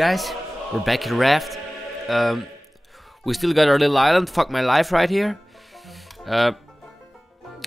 guys. We're back in Raft. Um, we still got our little island. Fuck my life right here. Uh,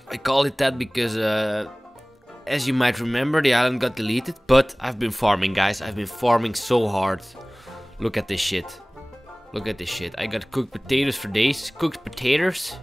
I call it that because, uh, as you might remember, the island got deleted. But I've been farming, guys. I've been farming so hard. Look at this shit. Look at this shit. I got cooked potatoes for days. Cooked potatoes.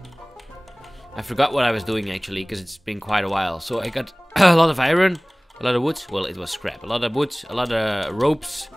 I forgot what I was doing actually, because it's been quite a while. So I got a lot of iron, a lot of wood. Well, it was scrap. A lot of wood, a lot of ropes,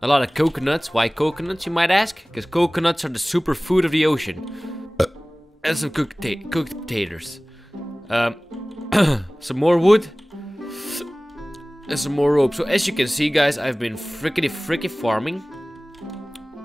a lot of coconuts. Why coconuts, you might ask? Because coconuts are the superfood of the ocean. and some cooked, cooked potatoes. Um, some more wood. And some more rope. So as you can see, guys, I've been frickety fricky farming.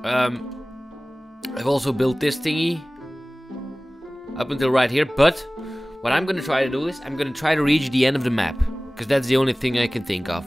Um, I've also built this thingy up until right here. But what I'm gonna try to do is I'm gonna try to reach the end of the map because that's the only thing I can think of.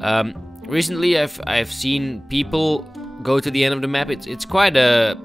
Um, recently, I've I've seen people go to the end of the map. It's it's quite a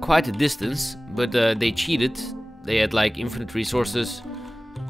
quite a distance, but uh, they cheated. They had like infinite resources,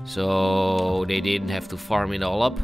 so they didn't have to farm it all up.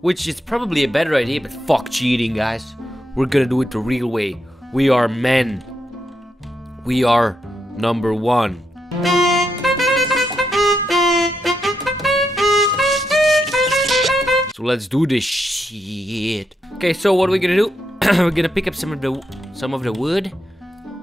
Which is probably a better idea, but fuck cheating, guys. We're gonna do it the real way. We are men. We are number one. Let's do this shit. Okay, so what are we gonna do? We're gonna pick up some of the some of the wood,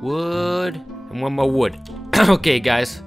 wood, and one more wood. okay, guys,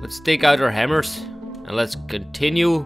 let's take out our hammers and let's continue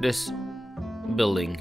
this building.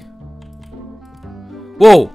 Whoa!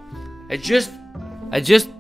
I just, I just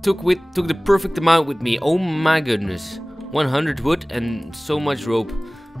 took with took the perfect amount with me. Oh my goodness, 100 wood and so much rope.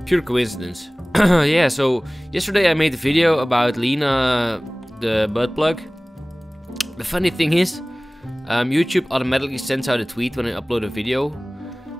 Pure coincidence. yeah. So yesterday I made a video about Lena, the butt plug. The funny thing is, um, YouTube automatically sends out a tweet when I upload a video.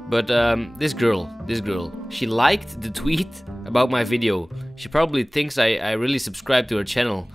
But um, this girl, this girl, she liked the tweet about my video. She probably thinks I, I really subscribe to her channel.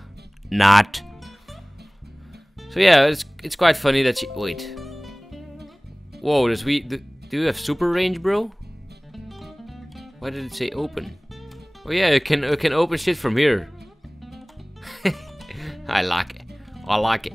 Not. So yeah, it's it's quite funny that she wait. Whoa, does we do, do you have super range, bro? Why did it say open? Oh yeah, you can you can open shit from here. I like it. I like it.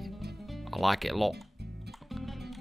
I like it a lot.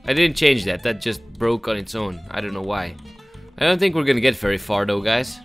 I didn't change that. That just broke on its own. I don't know why. I don't think we're gonna get very far though, guys.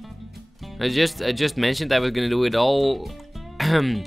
I just I just mentioned I was gonna do it all. I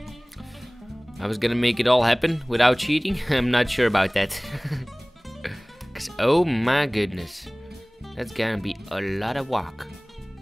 was gonna make it all happen without cheating. I'm not sure about that. Cause oh my goodness, that's gonna be a lot of work.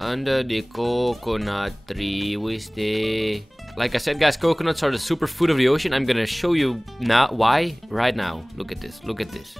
Under the coconut tree we stay. Like I said, guys, coconuts are the superfood of the ocean. I'm gonna show you now why right now. Look at this. Look at this.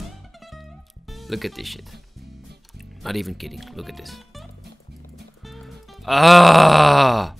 Look at this shit. Not even kidding. Look at this. Ah,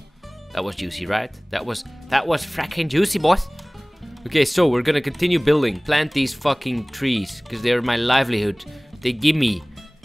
that was juicy, right? That was that was fracking juicy, boys. Okay, so we're gonna continue building. Plant these fucking trees, because they're my livelihood. They give me,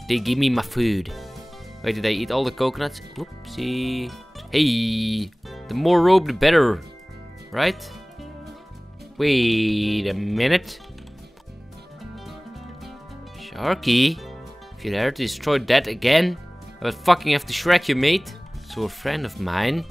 they give me my food. Wait, did I eat all the coconuts? Oopsie. Hey, the more rope, the better, right? Wait a minute. Sharky, if you dare to destroy that again, I would fucking have to shrek you, mate. So a friend of mine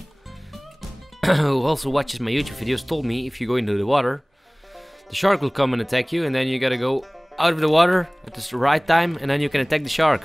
who also watches my YouTube videos told me if you go into the water, the shark will come and attack you, and then you gotta go out of the water at the right time, and then you can attack the shark.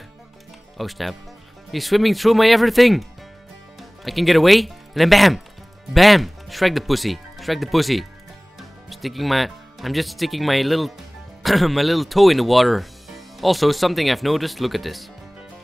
Oh snap. He's swimming through my everything! I can get away, and then BAM! BAM! Shrek the pussy. Shrek the pussy. Sticking my... I'm just sticking my little... my little toe in the water. Also, something I've noticed, look at this.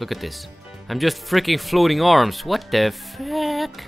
Look at this. I'm just freaking floating arms. What the fuck?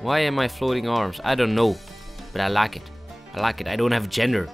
Why am I floating arms? I don't know. But I like it. I like it. I don't have gender.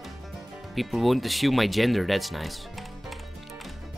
People won't assume my gender. That's nice.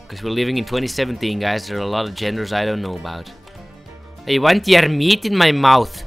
Because we're living in 2017, guys. There are a lot of genders I don't know about. I want your meat in my mouth.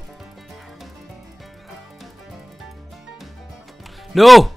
No!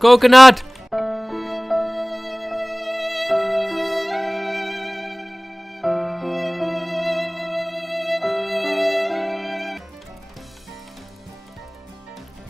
Coconut!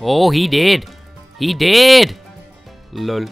Oh, he did. He did. Lol.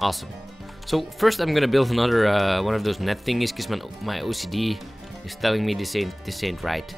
Awesome. So first I'm gonna build another uh, one of those net thingies because my, my OCD is telling me this ain't this ain't right.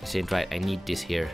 This ain't right. I need this here.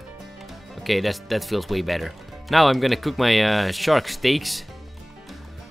Okay, that's, that feels way better. Now I'm gonna cook my uh, shark steaks.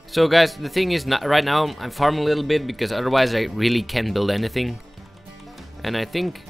So guys, the thing is, not, right now I'm farming a little bit because otherwise I really can't build anything. And I think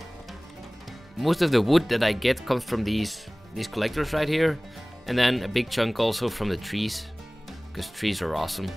most of the wood that I get comes from these these collectors right here. And then a big chunk also from the trees. Because trees are awesome.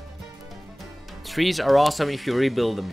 Trees are awesome if you rebuild them.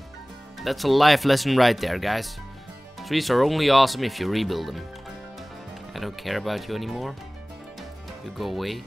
That's a life lesson right there, guys. Trees are only awesome if you rebuild them. I don't care about you anymore. You go away.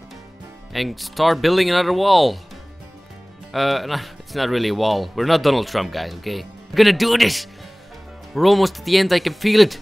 And start building another wall. Uh, no, it's not really a wall. We're not Donald Trump, guys, okay? We're gonna do this! We're almost at the end, I can feel it.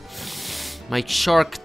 My shark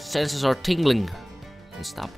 senses are tingling. And stop.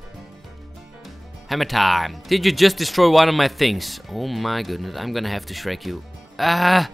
Hammer time. Did you just destroy one of my things? Oh my goodness, I'm gonna have to Shrek you. Ah!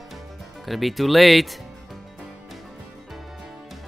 Gonna be too late.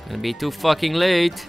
Gonna be too fucking late.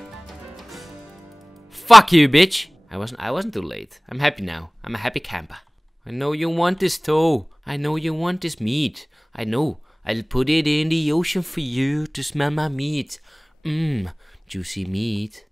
Fuck you, bitch! I wasn't I wasn't too late. I'm happy now. I'm a happy camper. I know you want this toe. I know you want this meat. I know. I'll put it in the ocean for you to smell my meat. Mmm, juicy meat.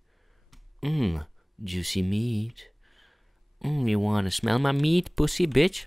Mmm, juicy meat. Mmm, you wanna smell my meat, pussy bitch?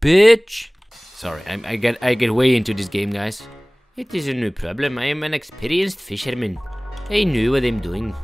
Bitch! Sorry, I, I get I get way into this game, guys. It is a new problem. I am an experienced fisherman. I know what I'm doing.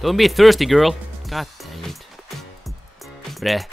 Don't be thirsty, girl. God dang it. Bruh.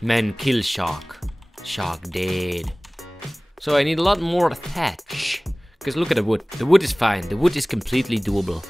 Man kill shark. Shark dead. So I need a lot more thatch. Because look at the wood. The wood is fine. The wood is completely doable.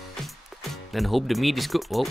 Then hope the meat is cooked. Oh.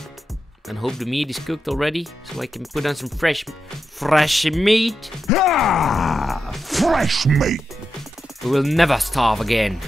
And hope the meat is cooked already. So I can put on some fresh, fresh meat. Ah, fresh meat. We will never starve again.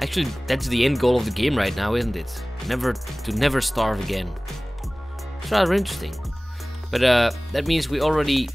Actually, that's the end goal of the game right now, isn't it? Never to never starve again. It's rather interesting. But uh, that means we already...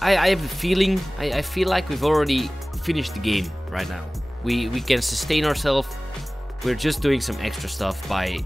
I, I have a feeling, I, I feel like we've already finished the game right now. We, we can sustain ourselves. We're just doing some extra stuff by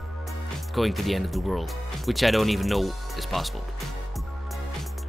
going to the end of the world. Which I don't even know is possible.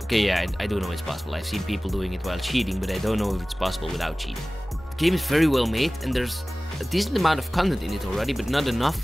Okay, yeah, I, I do know it's possible. I've seen people doing it while cheating, but I don't know if it's possible without cheating. The game is very well made, and there's a decent amount of content in it already, but not enough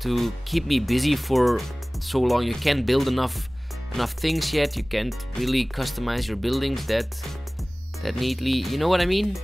to keep me busy for so long. You can't build enough enough things yet. You can't really customize your buildings that that neatly. You know what I mean?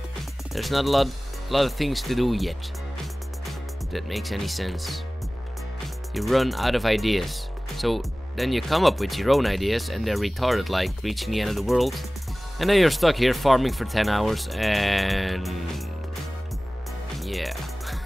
There's not a lot a lot of things to do yet. That makes any sense. You run out of ideas. So then you come up with your own ideas and they're retarded like reaching the end of the world. And then you're stuck here farming for 10 hours and yeah.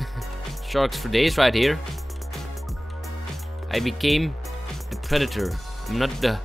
Sharks for days right here. I became the predator. I'm not the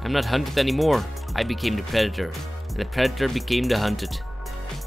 I'm not hunted anymore. I became the predator. And the predator became the hunted.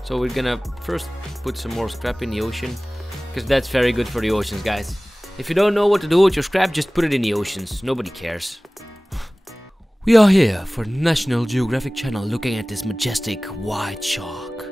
So we're gonna first put some more scrap in the ocean. Because that's very good for the oceans, guys. If you don't know what to do with your scrap, just put it in the oceans. Nobody cares. We are here for National Geographic Channel looking at this majestic white shark.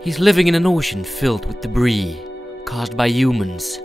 He's living in an ocean filled with debris caused by humans.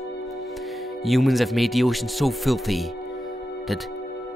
Humans have made the ocean so filthy that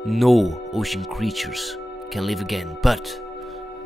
no ocean creatures can live again. But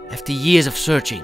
after years of searching,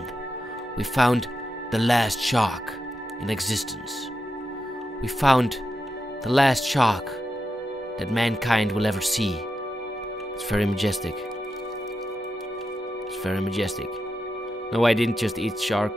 we found the last shark in existence. We found the last shark that mankind will ever see. It's very majestic. It's very majestic. No, I didn't just eat shark.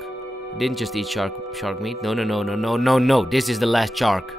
I didn't just eat shark shark meat. No, no, no, no, no, no, no. This is the last shark.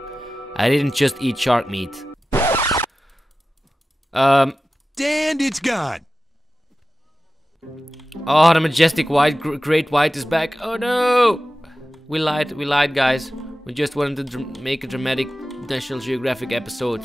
I didn't just eat shark meat. Um. And it's gone. Oh, the majestic white, great white is back. Oh no! We lied, we lied, guys. We just wanted to make a dramatic National Geographic episode.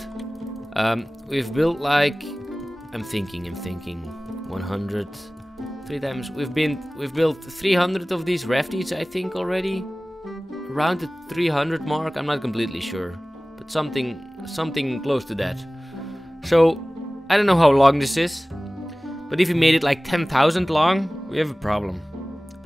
Um, we've built like, I'm thinking, I'm thinking, 100, three times. We've been, we've built 300 of these rafties, I think, already. Around the 300 mark, I'm not completely sure, but something, something close to that. So, I don't know how long this is, but if we made it like 10,000 long, we have a problem.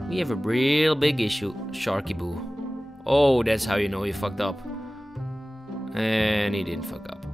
We have a real big issue, Sharky Boo. Oh, that's how you know you fucked up. And he didn't fuck up.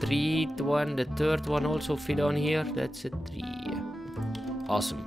three one. The third one also fit on here. That's a three. Awesome.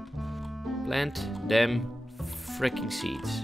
Plant them freaking seeds.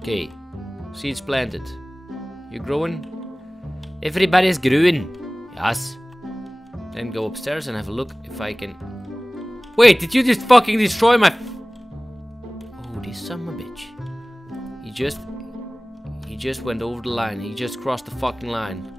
Okay. Seeds planted. You growing? Everybody's growing. Yes. Then go upstairs and have a look if I can... Wait, did you just fucking destroy my... Oh, this a bitch. He just... He just went over the line. He just crossed the fucking line.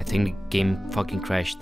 I think the game fucking crashed.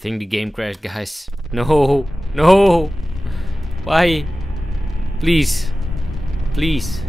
Think the game crashed, guys. No, no. Why? Please, please.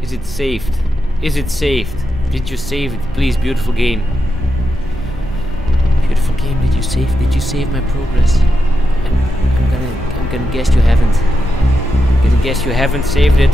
Is it saved? Is it saved? Did you save it? Please, beautiful game. Beautiful game. Did you save? Did you save my progress? I'm, I'm gonna, I'm gonna guess you haven't. I'm gonna guess you haven't saved it.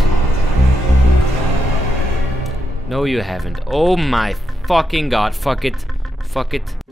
No, you haven't. Oh my fucking god! Fuck it. Fuck it.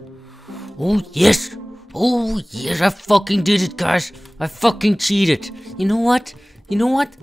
Oh yes! Oh yes, I fucking did it, guys! I fucking cheated! You know what? You know what?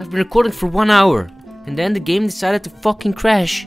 I've been recording for one hour, and then the game decided to fucking crash.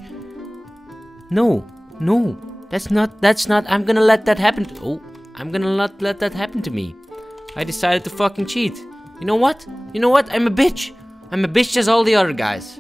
No, no, that's not. That's not. I'm gonna let that happen. Oh, I'm gonna not let that happen to me. I decided to fucking cheat. You know what? You know what? I'm a bitch. I'm a bitch as all the other guys.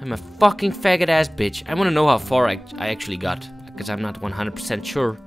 I'm a fucking faggot ass bitch. I wanna know how far I, I actually got, because I'm not 100% sure.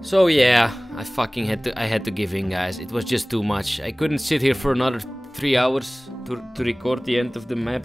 So yeah, I fucking had to I had to give in guys. It was just too much. I couldn't sit here for another 3 hours to, to record the end of the map.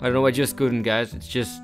I don't know, I just couldn't guys. It's just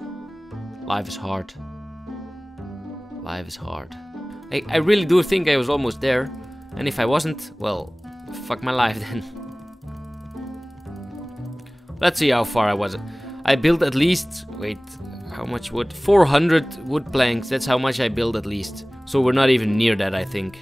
life is hard. Life is hard. I, I really do think I was almost there. And if I wasn't, well, fuck my life then. Let's see how far I was. I built at least, wait, how much wood? 400 wood planks, that's how much I build at least. So we're not even near that, I think.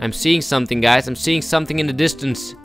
I'm seeing something, guys. I'm seeing something in the distance.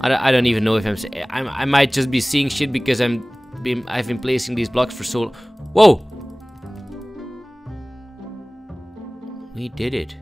I don't, I don't even know if I'm, I'm... I might just be seeing shit because I'm... Been, I've been placing these blocks for so... Whoa! We did it.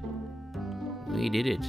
We did it.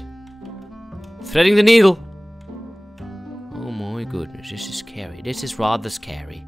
Threading the needle! Oh my goodness, this is scary. This is rather scary.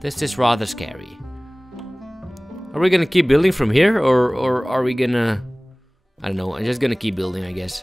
This is rather scary. Are we gonna keep building from here, or, or are we gonna... I don't know, I'm just gonna keep building, I guess.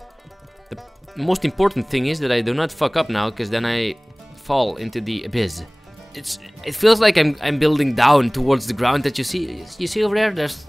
The most important thing is that I do not fuck up now, because then I fall into the abyss. It's, it feels like I'm, I'm building down towards the ground that you see. You see over there? There's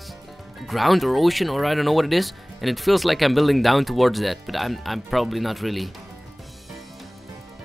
ground or ocean, or I don't know what it is. And it feels like I'm building down towards that, but I'm, I'm probably not really.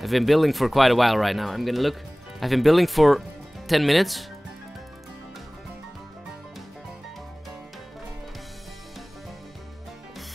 I've been building for quite a while right now. I'm gonna look. I've been building for 10 minutes.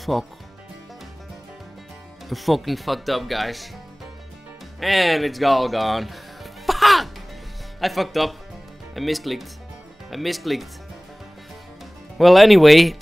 Fuck. I fucking fucked up, guys. And it's all gone. Fuck! I fucked up. I misclicked. I misclicked. Well, anyway,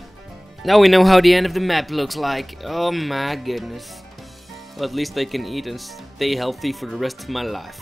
now we know how the end of the map looks like. Oh my goodness. Well, at least I can eat and stay healthy for the rest of my life.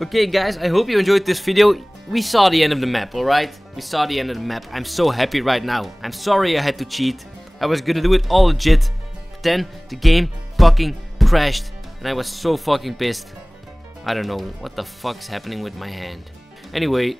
Okay guys, I hope you enjoyed this video. We saw the end of the map, alright? We saw the end of the map. I'm so happy right now. I'm sorry I had to cheat. I was gonna do it all legit. But then the game fucking crashed. And I was so fucking pissed. I don't know what the fuck's happening with my hand. Anyway,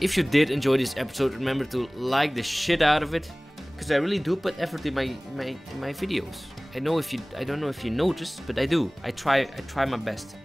if you did enjoy this episode, remember to like the shit out of it. Because I really do put effort in my, my in my videos. I know if you I don't know if you noticed, but I do. I try I try my best.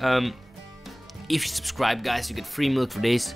Um if you subscribe guys you get free milk for days.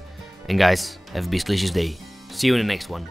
And guys, have a beastly day. See you in the next one.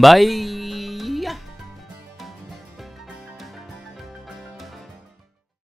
Bye